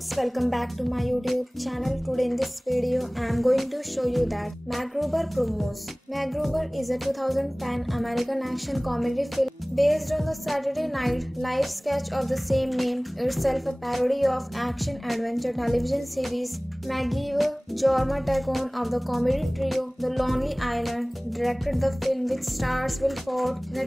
friends welcome back to my youtube channel. Today in this video i am going to show you that macgruber promos. Macgruber is a 2010 american action comedy film based on the saturday night live sketch of the same name itself a parody of action adventure television series MacGyver, Jorma Taccone of the comedy trio The Lonely Island, directed the film which stars Will Forte in the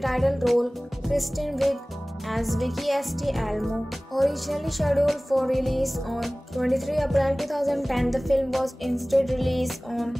title role, Kristen Wiig as Vicky St. Elmo. Originally scheduled for release on 23 April 2010, the film was instead released on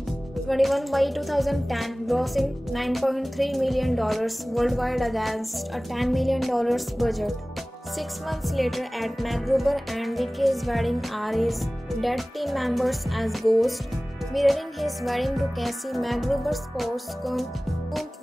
21 May 2010, grossing $9.3 million worldwide against a $10 million budget. Six months later, at MacGruber and Vicky's wedding are his dead team members as ghosts, mirroring his wedding to Cassie. MacGruber sports Cunth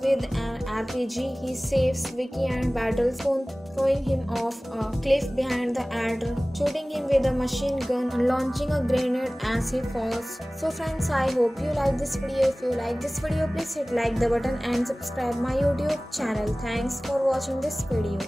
with an RPG. He saves Vicky and battles Cunth, throwing him off a cliff behind the altar, shooting him with a machine gun, and launching a grenade as he falls. So, friends, I hope you like this video. If you like this video, please hit like the button and subscribe my YouTube channel. Thanks for watching this video.